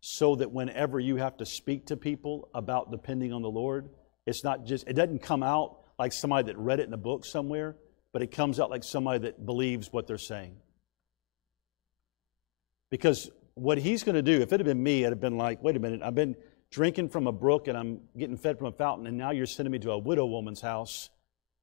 So that whenever you have to speak to people about depending on the Lord, it's not just, it doesn't come out like somebody that read it in a book somewhere, but it comes out like somebody that believes what they're saying. Because what he's going to do, if it had been me, it'd have been like, wait a minute, I've been drinking from a brook and I'm getting fed from a fountain, and now you're sending me to a widow woman's house,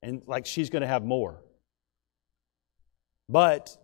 and like she's going to have more. But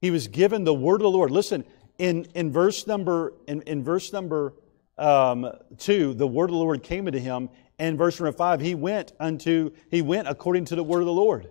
he was given the word of the Lord. Listen, in, in verse number in, in verse number um, two, the word of the Lord came unto him. And verse number five, he went unto he went according to the word of the Lord.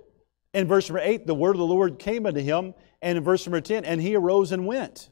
In verse number eight, the word of the Lord came unto him. And in verse number ten, and he arose and went.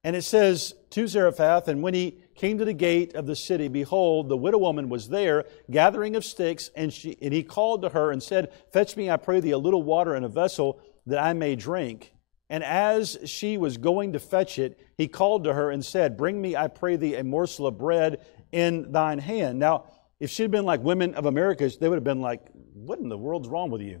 And it says to Zarephath, and when he came to the gate of the city, behold, the widow woman was there, gathering of sticks, and, she, and he called to her and said, Fetch me, I pray thee, a little water in a vessel that I may drink. And as she was going to fetch it, he called to her and said, Bring me, I pray thee, a morsel of bread in thine hand. Now, if she'd been like women of America, they would have been like, What in the world's wrong with you?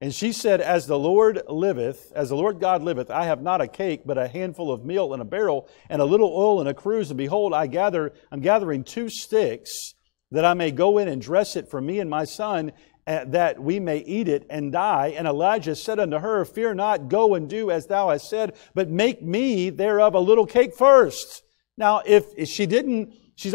And she said, As the Lord liveth, as the Lord God liveth, I have not a cake, but a handful of meal in a barrel, and a little oil in a cruse. And behold, I gather, I'm gathering two sticks, that I may go in and dress it for me and my son, uh, that we may eat it and die. And Elijah said unto her, Fear not, go and do as thou hast said, but make me thereof a little cake first. Now, if, if she didn't, she's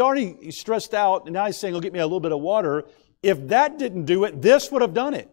already stressed out, and now he's saying, Oh, get me a little bit of water. If that didn't do it, this would have done it.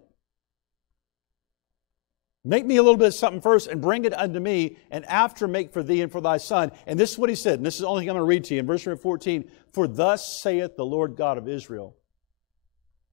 Make me a little bit of something first and bring it unto me, and after make for thee and for thy son. And this is what he said, and this is the only thing I'm going to read to you in verse 14 For thus saith the Lord God of Israel.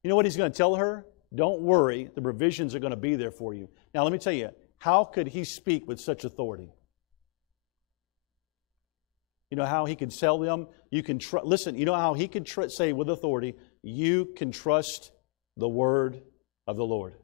You know what he's going to tell her? Don't worry, the provisions are going to be there for you. Now, let me tell you, how could he speak with such authority? You know how he could sell them? You can tr- listen. You know how he could tr- say with authority, "You can trust the word of the Lord."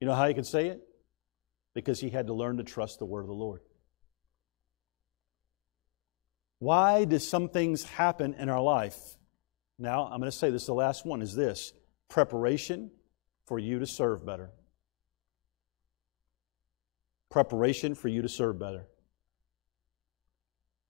You know how he could say it? Because he had to learn to trust the word of the Lord. Why do some things happen in our life? Now, I'm going to say this the last one is this preparation for you to serve better. Preparation for you to serve better.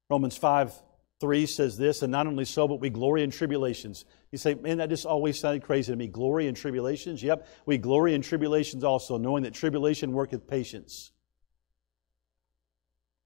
Romans 5 3 says this, and not only so, but we glory in tribulations. You say, man, that just always sounded crazy to me. Glory in tribulations? Yep, we glory in tribulations also, knowing that tribulation worketh patience.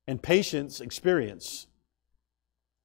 And patience, experience.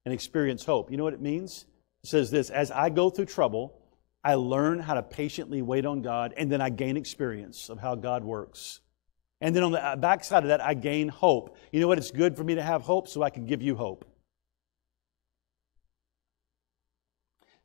And experience hope. You know what it means? It says this As I go through trouble, I learn how to patiently wait on God, and then I gain experience of how God works. And then on the uh, backside of that, I gain hope. You know what? It's good for me to have hope so I can give you hope.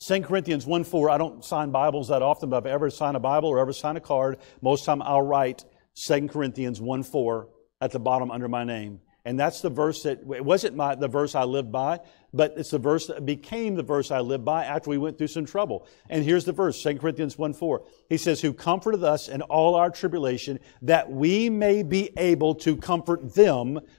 2 Corinthians 1 4, I don't sign Bibles that often, but if I ever sign a Bible or ever sign a card, most time I'll write 2 Corinthians 1 4 at the bottom under my name. And that's the verse that, it wasn't my, the verse I lived by, but it's the verse that became the verse I lived by after we went through some trouble. And here's the verse 2 Corinthians 1 4. He says, Who comforted us in all our tribulation, that we may be able to comfort them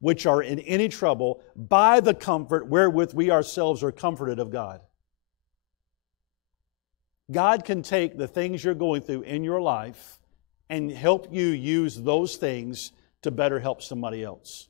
which are in any trouble by the comfort wherewith we ourselves are comforted of God. God can take the things you're going through in your life and help you use those things to better help somebody else.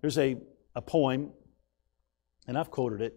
There's a, a poem, and I've quoted it.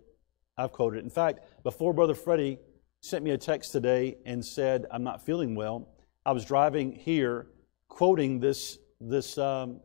I've quoted it. In fact, before Brother Freddie sent me a text today and said, I'm not feeling well, I was driving here quoting this, this, um,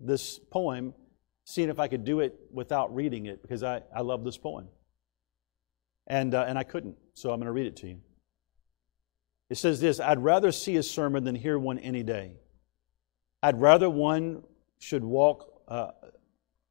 this poem, seeing if I could do it without reading it because I, I love this poem. And, uh, and I couldn't, so I'm going to read it to you. It says this I'd rather see a sermon than hear one any day. I'd rather one should walk, uh,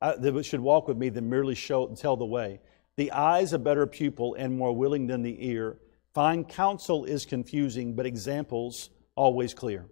uh, that should walk with me than merely show and tell the way. The eye is a better pupil and more willing than the ear. Fine counsel is confusing, but examples always clear.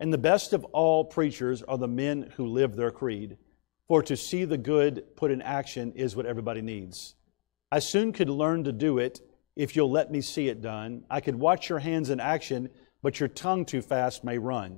And the best of all preachers are the men who live their creed. For to see the good put in action is what everybody needs. I soon could learn to do it if you'll let me see it done. I could watch your hands in action, but your tongue too fast may run.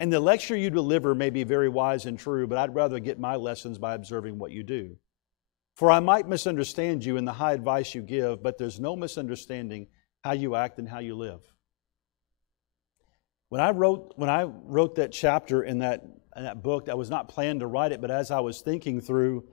And the lecture you deliver may be very wise and true, but I'd rather get my lessons by observing what you do. For I might misunderstand you in the high advice you give, but there's no misunderstanding how you act and how you live. When I wrote, when I wrote that chapter in that, in that book, I was not planning to write it, but as I was thinking through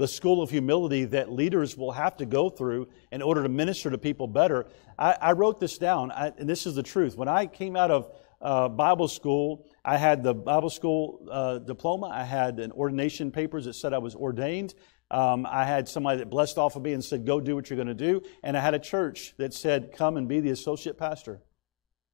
the school of humility that leaders will have to go through in order to minister to people better. I, I wrote this down, I, and this is the truth. When I came out of uh, Bible school, I had the Bible school uh, diploma. I had an ordination papers that said I was ordained. Um, I had somebody that blessed off of me and said, "Go do what you're going to do." And I had a church that said, "Come and be the associate pastor."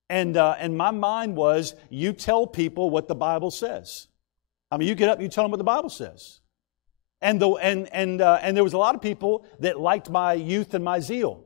And uh, and my mind was, you tell people what the Bible says. I mean, you get up, you tell them what the Bible says. And, the, and, and, uh, and there was a lot of people that liked my youth and my zeal.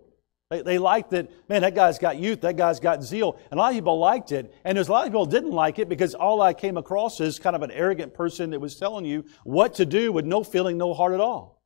They, they liked that, man, that guy's got youth, that guy's got zeal. And a lot of people liked it. And there's a lot of people didn't like it because all I came across is kind of an arrogant person that was telling you what to do with no feeling, no heart at all.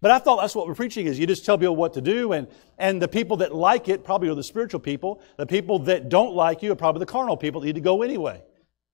But I thought that's what we're preaching is you just tell people what to do, and, and the people that like it probably are the spiritual people. The people that don't like you are probably the carnal people that need to go anyway.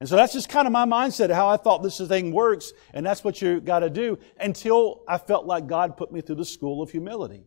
And so that's just kind of my mindset of how I thought this thing works, and that's what you got to do until I felt like God put me through the school of humility.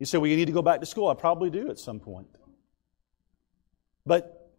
You say, well, you need to go back to school. I probably do at some point. But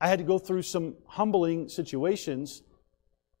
I had to go through some humbling situations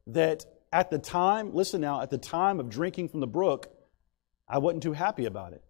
that at the time, listen now, at the time of drinking from the brook, I wasn't too happy about it.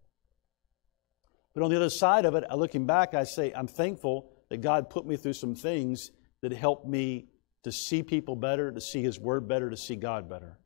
But on the other side of it, looking back, I say, I'm thankful that God put me through some things that helped me to see people better, to see His Word better, to see God better.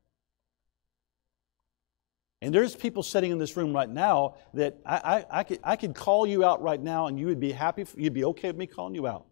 And there's people sitting in this room right now that I, I, I, could, I could call you out right now and you would be happy, you'd be okay with me calling you out.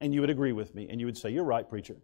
And you would agree with me and you would say, You're right, preacher.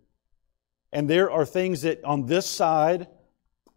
And there are things that on this side,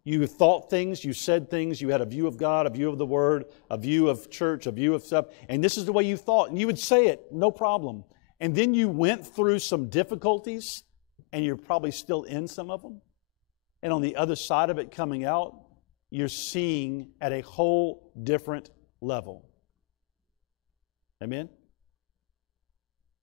you thought things, you said things, you had a view of God, a view of the Word, a view of church, a view of stuff, and this is the way you thought, and you would say it, no problem and then you went through some difficulties, and you're probably still in some of them, and on the other side of it coming out, you're seeing at a whole different level. Amen?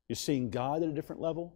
You're seeing God at a different level.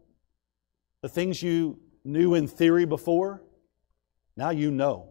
The things you knew in theory before, now you know.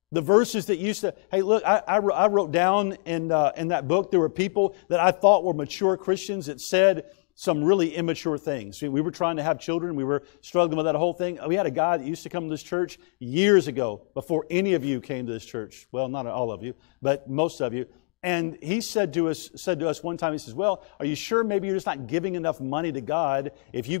The verses that used to, hey, look, I, I, I wrote down in, uh, in that book, there were people that I thought were mature Christians that said some really immature things. We were trying to have children. We were struggling with that whole thing. We had a guy that used to come to this church years ago, before any of you came to this church. Well, not all of you, but most of you. And he said to us, said to us one time, he says, Well, are you sure maybe you're just not giving enough money to God? If you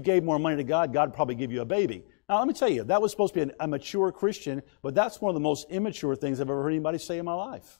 gave more money to God, God would probably give you a baby. Now, let me tell you, that was supposed to be an, a mature Christian, but that's one of the most immature things I've ever heard anybody say in my life.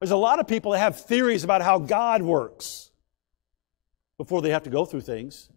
There's a lot of people that have theories about how God works before they have to go through things.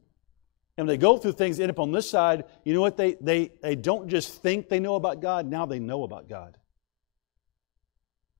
And when they go through things, end up on this side, you know what? They, they, they don't just think they know about God, now they know about God.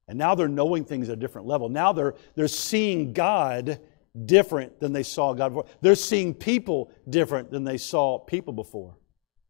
And now they're knowing things at a different level. Now they're, they're seeing God different than they saw God before. They're seeing people different than they saw people before.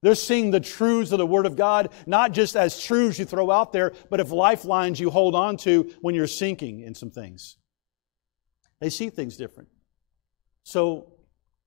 They're seeing the truths of the Word of God, not just as truths you throw out there, but as lifelines you hold on to when you're sinking in some things. They see things different. So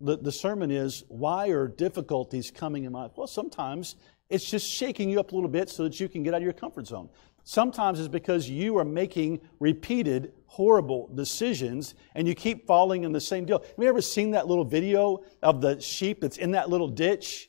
the, the sermon is why are difficulties coming in my life? Well, sometimes it's just shaking you up a little bit so that you can get out of your comfort zone. Sometimes it's because you are making repeated horrible decisions and you keep falling in the same deal. Have you ever seen that little video of the sheep that's in that little ditch?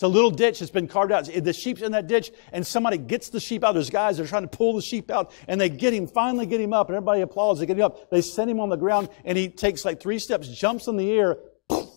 It's a little ditch that's been carved out. The sheep's in that ditch, and somebody gets the sheep out. There's guys that are trying to pull the sheep out, and they get him, finally get him up, and everybody applauds. They get him up. They send him on the ground, and he takes like three steps, jumps in the air,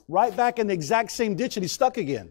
right back in the exact same ditch, and he's stuck again.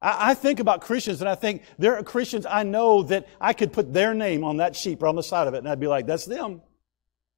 I, think about Christians, and I think there are Christians I know that I could put their name on that sheep or on the side of it, and I'd be like, that's them.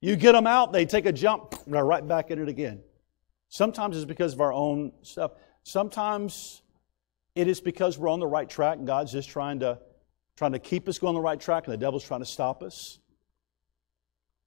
You get them out, they take a jump, and they're right back in it again. Sometimes it's because of our own stuff. Sometimes it is because we're on the right track and God's just trying to, trying to keep us going on the right track and the devil's trying to stop us.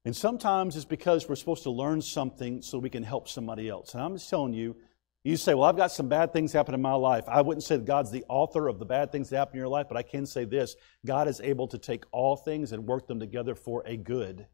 And sometimes it's because we're supposed to learn something so we can help somebody else. And I'm just telling you, you say, Well, I've got some bad things happen in my life. I wouldn't say that God's the author of the bad things that happen in your life, but I can say this God is able to take all things and work them together for a good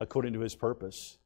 according to his purpose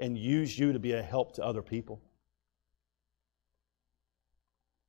and use you to be a help to other people.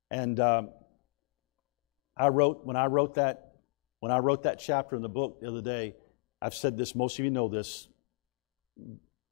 And um, I wrote when I wrote that when I wrote that chapter in the book the other day. I've said this. Most of you know this,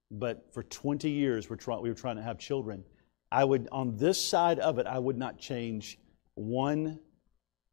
but for 20 years we're we were trying to have children. I would on this side of it, I would not change one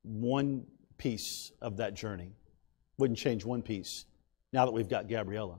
one piece of that journey. Wouldn't change one piece. Now that we've got Gabriella.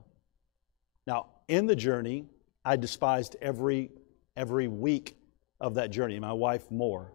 Now in the journey, I despised every every week of that journey. My wife more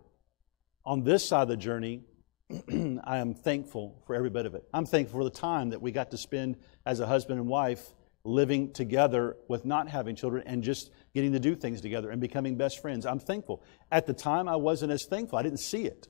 on this side of the journey, I am thankful for every bit of it. I'm thankful for the time that we got to spend as a husband and wife living together with not having children and just getting to do things together and becoming best friends. I'm thankful. At the time, I wasn't as thankful. I didn't see it.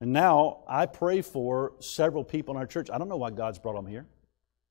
And now I pray for several people in our church. I don't know why God's brought them here.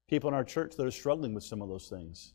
People in our church that are struggling with some of those things.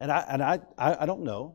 And I, and I, I, I don't know,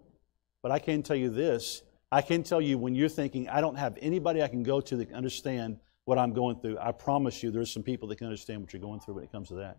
but I can tell you this I can tell you when you're thinking, I don't have anybody I can go to that can understand what I'm going through, I promise you there's some people that can understand what you're going through when it comes to that.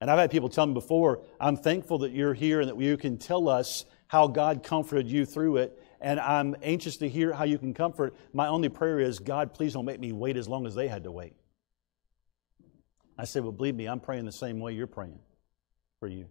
And I've had people tell me before, I'm thankful that you're here and that you can tell us how God comforted you through it. And I'm anxious to hear how you can comfort. My only prayer is, God, please don't make me wait as long as they had to wait. I said, Well, believe me, I'm praying the same way you're praying for you.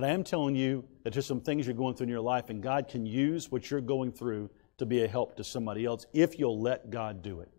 But I am telling you that there's some things you're going through in your life, and God can use what you're going through to be a help to somebody else if you'll let God do it.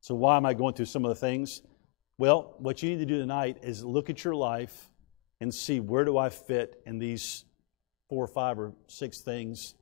So, why am I going through some of the things? Well, what you need to do tonight is look at your life and see where do I fit in these four or five or six things?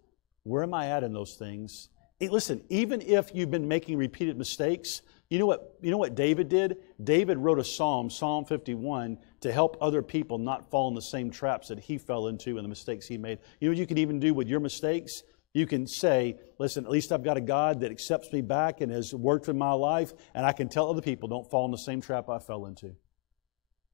Where am I at in those things? Hey, listen, even if you've been making repeated mistakes, you know what, you know what David did? David wrote a psalm, Psalm 51, to help other people not fall in the same traps that he fell into and the mistakes he made. You know what you can even do with your mistakes? You can say, listen, at least I've got a God that accepts me back and has worked in my life, and I can tell other people don't fall in the same trap I fell into.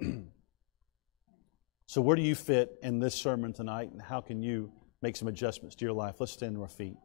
so, where do you fit in this sermon tonight, and how can you make some adjustments to your life? Let's stand to our feet.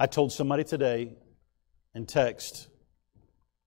I told somebody today in text,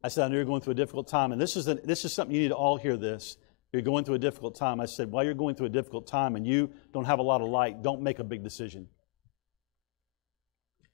I said, I know you're going through a difficult time. And this is, a, this is something you need to all hear this. You're going through a difficult time. I said, while you're going through a difficult time and you don't have a lot of light, don't make a big decision.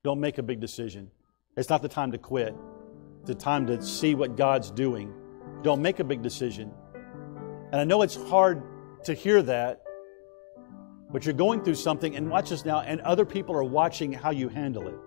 Don't make a big decision. It's not the time to quit. It's the time to see what God's doing. Don't make a big decision. And I know it's hard to hear that, but you're going through something, and watch this now, and other people are watching how you handle it.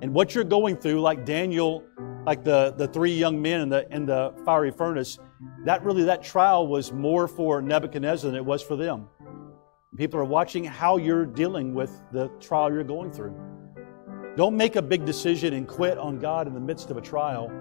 And what you're going through, like Daniel, like the, the three young men in the, in the fiery furnace, that really, that trial was more for Nebuchadnezzar than it was for them. People are watching how you're dealing with the trial you're going through. Don't make a big decision and quit on God in the midst of a trial.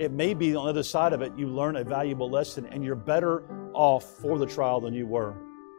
It may be on the other side of it, you learn a valuable lesson and you're better off for the trial than you were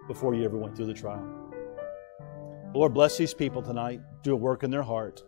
before you ever went through the trial. Lord, bless these people tonight. Do a work in their heart.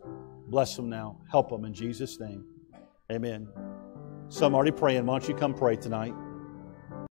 Bless them now. Help them in Jesus' name. Amen. Some already praying. Why don't you come pray tonight?